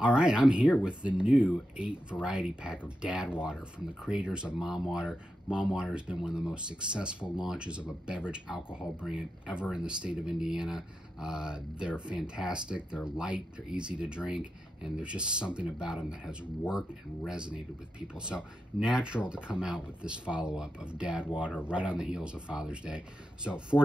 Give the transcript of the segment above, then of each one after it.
All right, I'm here with the new eight variety pack of Dad Water from the creators of Mom Water. Mom Water has been one of the most successful launches of a beverage alcohol brand ever in the state of Indiana. Uh, they're fantastic, they're light, they're easy to drink, and there's just something about them that has worked and resonated with people. So natural to come out with this follow-up of Dad Water right on the heels of Father's Day. So four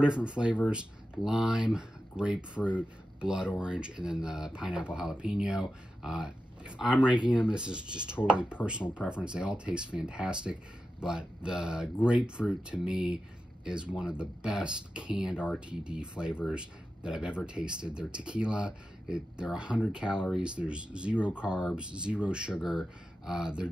different flavors, lime, grapefruit, blood orange, and then the pineapple jalapeno. Uh, if I'm ranking them, this is just totally personal preference. They all taste fantastic, but the grapefruit to me is one of the best canned RTD flavors that I've ever tasted. They're tequila, it, they're 100 calories, there's zero carbs, zero sugar. Uh, they're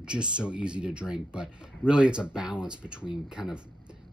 just so easy to drink, but really it's a balance between kind of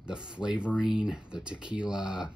the flavoring, the tequila,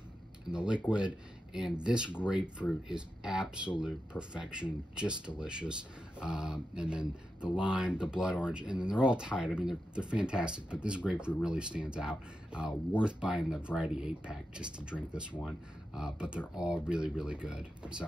and the liquid, and this grapefruit is absolute perfection, just delicious. Um, and then the lime, the blood orange, and then they're all tied. I mean, they're, they're fantastic, but this grapefruit really stands out. Uh, worth buying the variety eight pack just to drink this one, uh, but they're all really, really good. So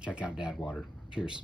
check out Dad Water. Cheers.